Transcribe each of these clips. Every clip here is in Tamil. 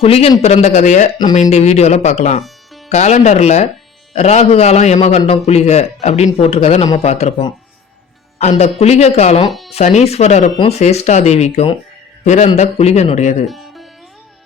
குளிகன் பிறந்த கதையை நம்ம இந்த வீடியோவில் பார்க்கலாம். காலண்டரில் ராகு காலம் யமகண்டம் குளிக அப்படின்னு போட்டிருக்கதை நம்ம பார்த்துருப்போம். அந்த குளிகை காலம் சனீஸ்வரருக்கும் சேஷ்டாதேவிக்கும் பிறந்த குளிகனுடையது.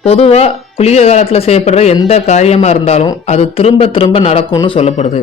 பொதுவாக குளிகை காலத்தில் செய்யப்படுற எந்த காரியமாக இருந்தாலும் அது திரும்ப திரும்ப நடக்கும்னு சொல்லப்படுது.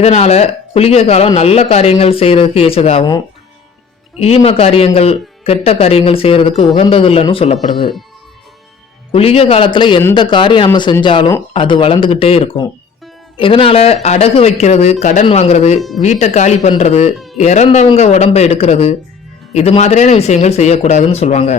இதனால் குளிகை காலம் நல்ல காரியங்கள் செய்கிறதுக்கு ஏற்றதாகவும் ஈம காரியங்கள் கெட்ட காரியங்கள் செய்கிறதுக்கு உகந்ததில்லைன்னு சொல்லப்படுது. குளிகை காலத்தில் எந்த காரியம் நம்ம செஞ்சாலும் அது வளர்ந்துக்கிட்டே இருக்கும். இதனால் அடகு வைக்கிறது கடன் வாங்குறது வீட்டை காலி பண்ணுறது இறந்தவங்க உடம்பை எடுக்கிறது இது மாதிரியான விஷயங்கள் செய்யக்கூடாதுன்னு சொல்லுவாங்க.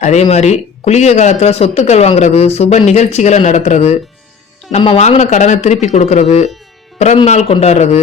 அதே மாதிரி குளிகை காலத்தில் சொத்துக்கள் வாங்குறது சுப நிகழ்ச்சிகளை நடத்துறது நம்ம வாங்கின கடனை திருப்பி கொடுக்கறது பிறந்த நாள் கொண்டாடுறது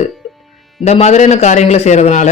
இந்த மாதிரியான காரியங்களை செய்கிறதுனால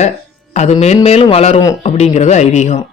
அது மேன்மேலும் வளரும் அப்படிங்கிறது ஐதீகம்.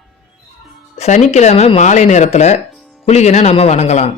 சனிக்கிழமை மாலை நேரத்தில் குளிகனை நம்ம வணங்கலாம்.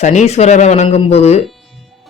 சனீஸ்வரரை வணங்கும்போது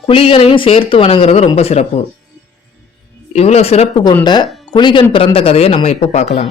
குளிகனையும் சேர்த்து வணங்குறது ரொம்ப சிறப்பு. இவ்வளோ சிறப்பு கொண்ட குளிகன் பிறந்த கதையை நம்ம இப்போ பார்க்கலாம்.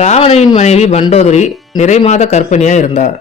ராவணனின் மனைவி பண்டோதரி நிறைமாத கற்பனையாக இருந்தார்.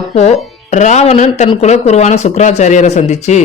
அப்போது ராவணன் தன் குலக்குருவான சுக்கராச்சாரியரை சந்தித்து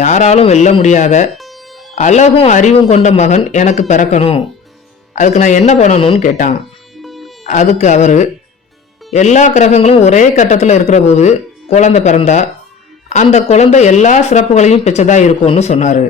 யாராலும் வெல்ல முடியாத அழகும் அறிவும் கொண்ட மகன் எனக்கு பிறக்கணும். அதுக்கு நான் என்ன பண்ணணும்னு கேட்டான். அதுக்கு அவர் எல்லா கிரகங்களும் ஒரே கட்டத்தில் இருக்கிற போது குழந்தை பிறந்தா அந்த குழந்தை எல்லா சிறப்புகளையும் பெற்றதா இருக்கும்னு சொன்னார்.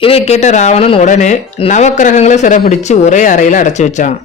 இதை கேட்ட ராவணன் உடனே நவக்கிரகங்களை சிறப்பிடிச்சு ஒரே அறையில் அடைச்சி வச்சான்.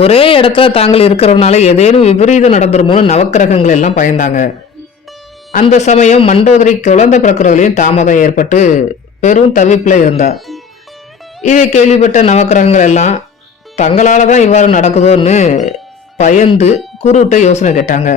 ஒரே இடத்துல தாங்கள் இருக்கிறவனால ஏதேனும் விபரீதம் நடந்துருமோன்னு நவக்கிரகங்கள் எல்லாம் பயந்தாங்க. அந்த சமயம் மண்டோதரி குழந்தை பிறக்கிறதுலையும் தாமதம் ஏற்பட்டு பெரும் தவிப்பில் இருந்தா. இதை கேள்விப்பட்ட நவக்கிரகங்கள் எல்லாம் தங்களால தான் இவ்வாறு நடக்குதோன்னு பயந்து குருட்ட யோசனை கேட்டாங்க.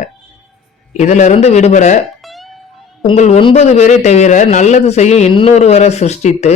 இதிலிருந்து விடுபட உங்கள் ஒன்பது பேரை தவிர நல்லது செய்யும் இன்னொருவரை சிருஷ்டித்து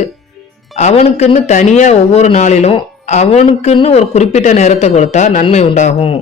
அவனுக்குன்னு தனியாக ஒவ்வொரு நாளிலும் அவனுக்குன்னு ஒரு குறிப்பிட்ட நேரத்தை கொடுத்தா நன்மை உண்டாகும்.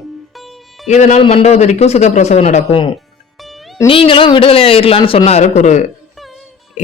இதனால் மண்டோதரிக்கும் சுகப்பிரசவம் நடக்கும். நீங்களும் விடுதலை ஆயிரலான்னு சொன்னார் குரு.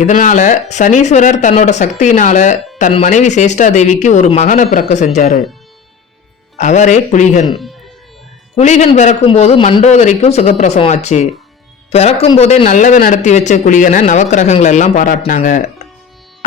இதனால் சனீஸ்வரர் தன்னோட சக்தியினால் தன் மனைவி சேஷ்டாதேவிக்கு ஒரு மகனை பிறக்க செஞ்சார். அவரே குளிகன் குளிகன் பிறக்கும்போது மண்டோதரிக்கும் சுகப்பிரசவம் ஆச்சு பிறக்கும் போதே நல்லதை நடத்தி வச்ச குளிகனை நவக்கிரகங்கள் எல்லாம் பாராட்டினாங்க.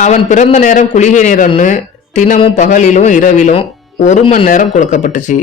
அவன் பிறந்த நேரம் குளிகை நேரம்னு தினமும் பகலிலும் இரவிலும் ஒரு மணி நேரம் கொடுக்கப்பட்டுச்சு.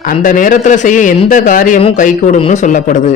அந்த நேரத்தில் செய்யும் எந்த காரியமும் கைகூடும்னு சொல்லப்படுது.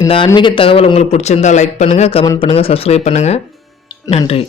இந்த ஆன்மீக தகவல் உங்களுக்கு பிடிச்சிருந்தா லைக் பண்ணுங்கள் கமெண்ட் பண்ணுங்கள் சப்ஸ்கிரைப் பண்ணுங்கள் நன்றி.